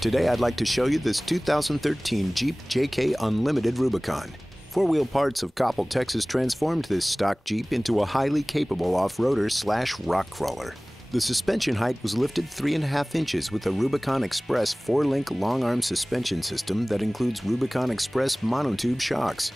Today I'd like to show you this 2013 Jeep JK Unlimited Rubicon. Four-wheel parts of Coppell, Texas transformed this stock Jeep into a highly capable off-roader slash rock crawler. The suspension height was lifted 3.5 inches with a Rubicon Express 4-link long-arm suspension system that includes Rubicon Express monotube shocks.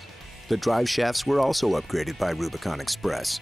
The drive shafts were also upgraded by Rubicon Express.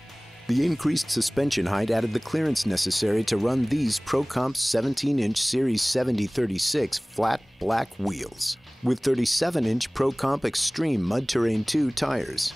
The increased suspension height added the clearance necessary to run these Pro Comp 17-inch Series 7036 flat black wheels with 37-inch ProComp Xtreme Mud Terrain 2 tires.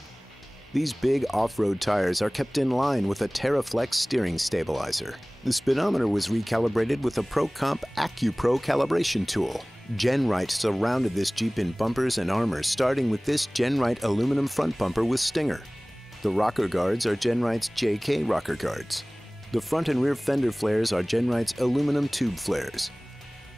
These big off-road tires are kept in line with a Teraflex steering stabilizer. The speedometer was recalibrated with a Pro Comp AccuPro calibration tool. Gen Right surrounded this Jeep in bumpers and armor, starting with this Gen Right aluminum front bumper with stinger. The rocker guards are Gen Right's JK rocker guards. The front and rear fender flares are Gen Right's aluminum tube flares.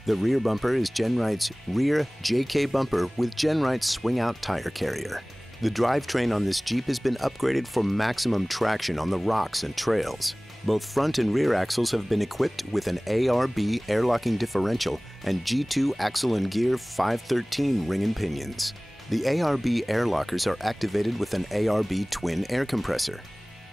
The rear bumper is Gen Right's rear JK bumper with Gen Right's swing-out tire carrier. The drivetrain on this Jeep has been upgraded for maximum traction on the rocks and trails. Both front and rear axles have been equipped with an ARB air-locking differential and G2 axle and gear 513 ring and pinions. The ARB air lockers are activated with an ARB twin air compressor.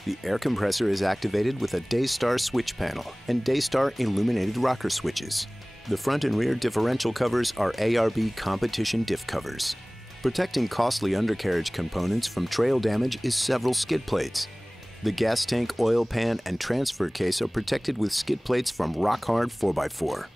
The air compressor is activated with a Daystar switch panel and Daystar illuminated rocker switches. The front and rear differential covers are ARB competition diff covers. Protecting costly undercarriage components from trail damage is several skid plates. The gas tank, oil pan, and transfer case are protected with skid plates from Rock Hard 4x4.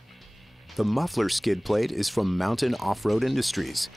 The muffler skid plate is from Mountain Off-Road Industries.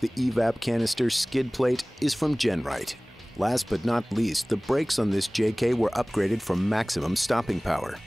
The evap canister skid plate is from Gen Right. Last but not least, the brakes on this JK were upgraded for maximum stopping power.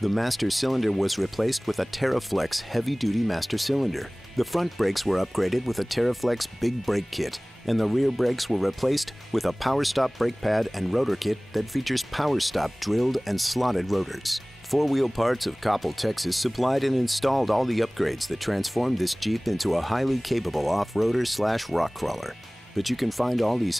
The master cylinder was replaced with a Teraflex heavy-duty master cylinder. The front brakes were upgraded with a Teraflex big brake kit, and the rear brakes were replaced with a PowerStop brake pad and rotor kit that features PowerStop drilled and slotted rotors. Four Wheel Parts of Coppell, Texas supplied and installed all the upgrades that transformed this Jeep into a highly capable off-roader slash rock crawler. But you can find all these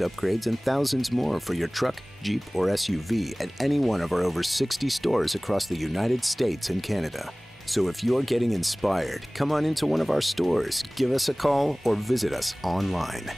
upgrades and thousands more for your truck, Jeep, or SUV at any one of our over 60 stores across the United States and Canada. So if you're getting inspired, come on into one of our stores, give us a call, or visit us online.